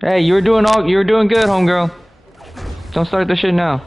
Hey, you were doing all you were doing good, homegirl. Don't start the shit now.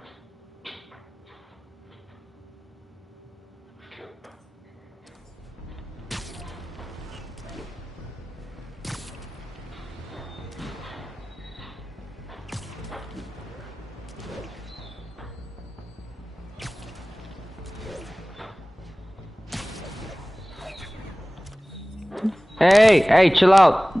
Hey, hey, chill out.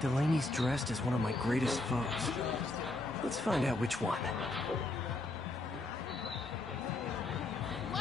Delaney's dressed as one of my greatest foes. Let's find out which one.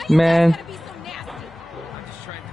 Man. Gotta be so nasty. I'm just trying to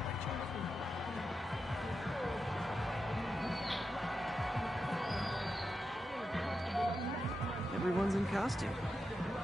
Everyone's in costume.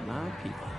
My people.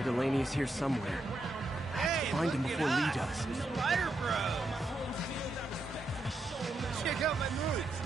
Dr. Delaney is here somewhere. I have to find him before Li does. Spider Bros! Check out my moves!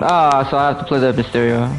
Ah, so I have to play that Mysterio.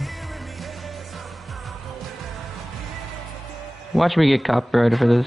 Watch me get copyrighted for this.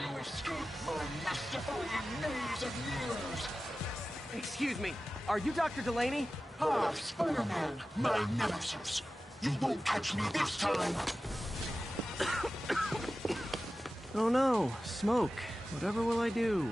Excuse me, are you Dr. Delaney? Ah, Spider-Man, my nemesis. You won't catch me this time. Oh no, smoke. Whatever will I do?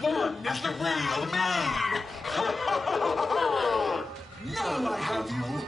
One is the real me? now I have you.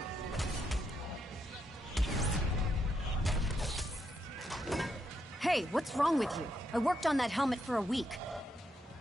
Hey, what's wrong with you? I worked on that helmet for a week.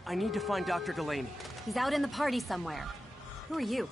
I need to find Dr. Delaney. He's out in the party somewhere. Who are you?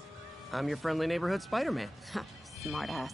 I'm your friendly neighborhood Spider-Man. Smart ass.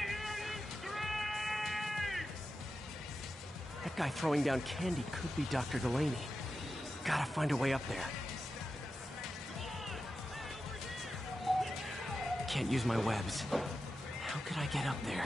Hear you scream! That guy throwing down candy could be Dr. Delaney. Gotta find a way up there. Use my webs. How could I get up there?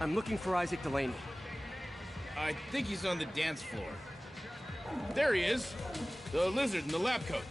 I'm looking for Isaac Delaney. I think he's on the dance floor. there he is. The lizard in the lab coat.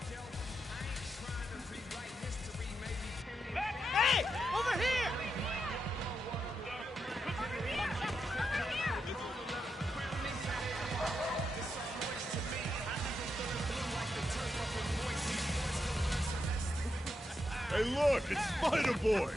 Hey, look, it's Spider Boy.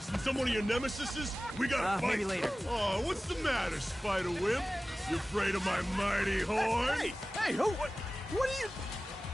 Since some one of your nemesises, we gotta Uh, fight. maybe later. Oh, what's the matter, Spider Wimp? You afraid of my mighty horn? Hey! Hey, who? What, what are you?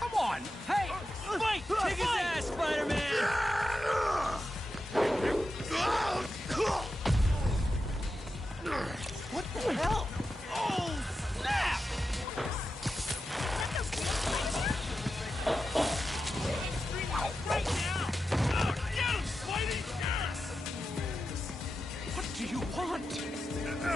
Come on! Hey! Fight! Kick his ass, Spider-Man! What the hell?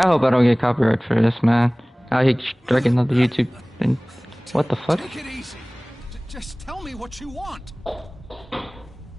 I hope I don't get copyright for this, man. I hate striking on the YouTube thing. What the fuck? Take it easy. J- just tell me what you want.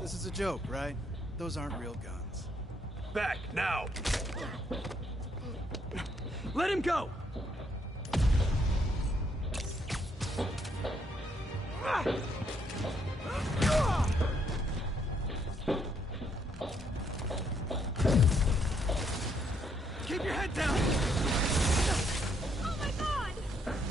This is a joke, right? Those aren't real guns. Back now. Let him go. Keep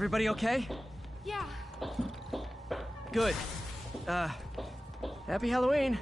Everybody okay? Yeah. Good. Uh, happy Halloween.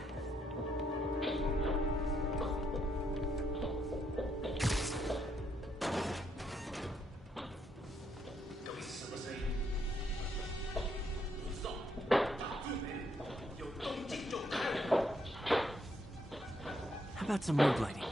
How about some mood lighting?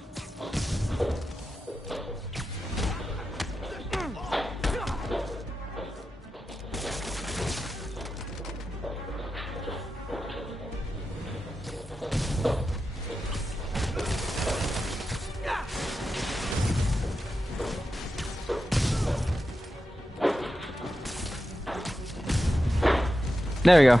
There we go.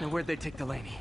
Now, where'd they take Delaney?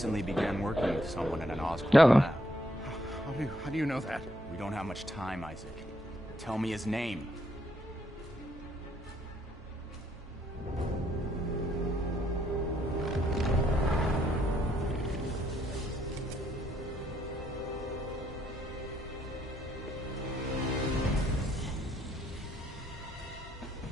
Recently began working with someone in an Oscorp Uh-oh. lab. How do you, how do you know that? We don't have much time, Isaac. Tell me his name.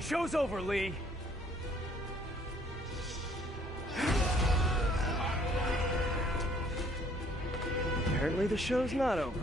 Show's over, Li. Apparently the show's not over.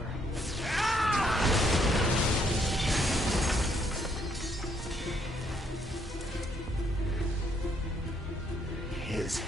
His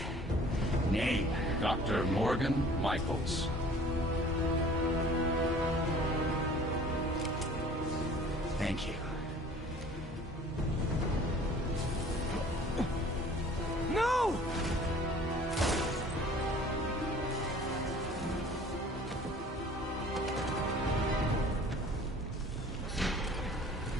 name, Dr. Morgan Michaels. Thank you.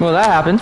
Well, that happened.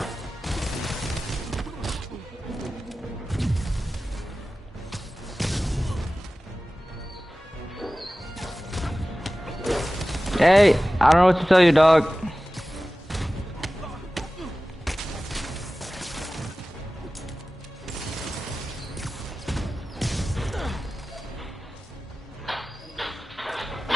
Hey, I don't know what to tell you, dog.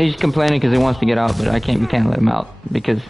He's complaining because he wants to get out, but I can't. We can't let him out because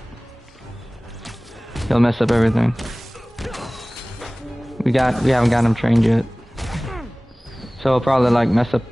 he'll mess up everything. We got. We haven't got him trained yet, so he'll probably like mess up.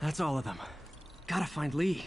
That's all of them. Gotta find Li.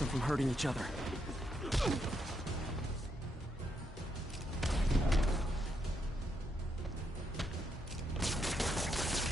Them from hurting each other.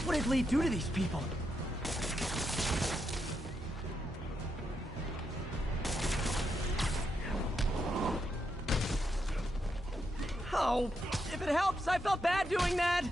What did Li do to these people? Oh, if it helps, I felt bad doing that.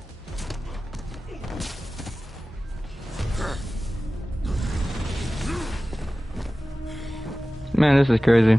Man, this is crazy.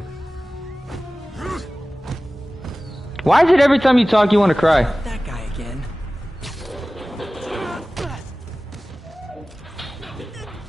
Why is it every time you talk you want to cry? That guy again.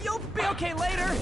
You'll be okay later.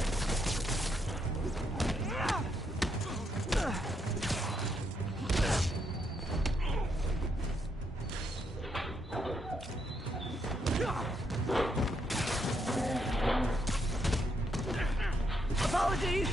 Apologies.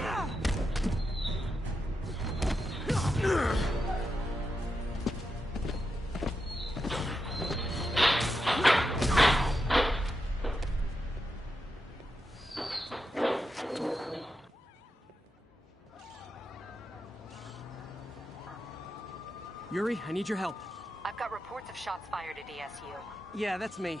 Yuri, I need your help. I've got reports of shots fired at ESU. Yeah, that's me.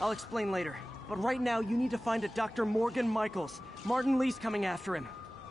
I'll explain later. But right now, you need to find a Dr. Morgan Michaels. Martin Li's coming after him.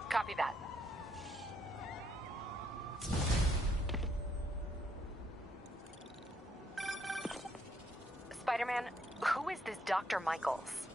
Copy that. Spider-Man, who is this Dr. Michaels?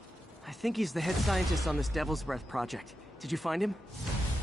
I think he's the head scientist on this Devil's Breath project. Did you find him?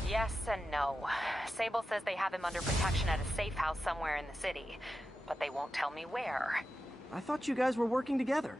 Yes and no. Sable says they have him under protection at a safe house somewhere in the city, but they won't tell me where. I thought you guys were working together.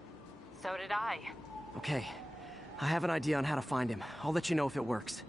So did I. Okay. I have an idea on how to find him. I'll let you know if it works.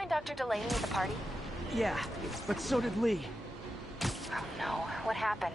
Find Dr. Delaney at the party? Yeah, but so did Li. Oh no, what happened?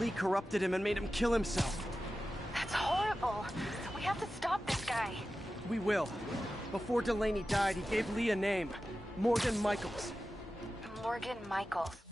Li corrupted him and made him kill himself. That's horrible. We have to stop this guy. We will. Before Delaney died, he gave Li a name. Morgan Michaels. Morgan Michaels.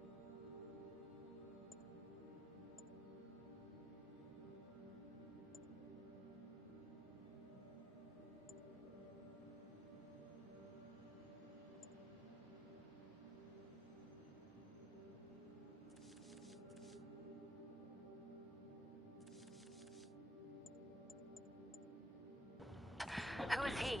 Who is he?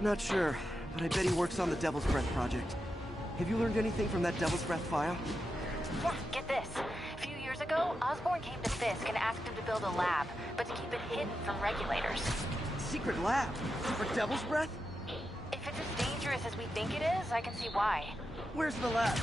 Not sure, but I bet he works on the Devil's Breath project. Have you learned anything from that Devil's Breath file? Yeah, get this. A few years ago, Osborn came to Fisk and asked him to build a lab, but to keep it hidden from regulators. Secret lab? For Devil's Breath? If it's as dangerous as we think it is, I can see why. Where's the lab?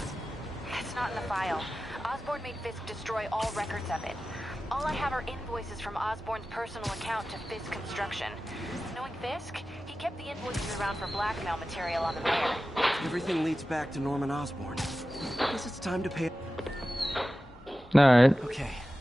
It's not in the file. Osborn made Fisk destroy all records of it. All I have are invoices from Osborn's personal account to Fisk Construction. Knowing Fisk, he kept the invoices around for blackmail material on the mayor. Everything leads back to Norman Osborn. I Guess it's time to pay. Alright. Okay,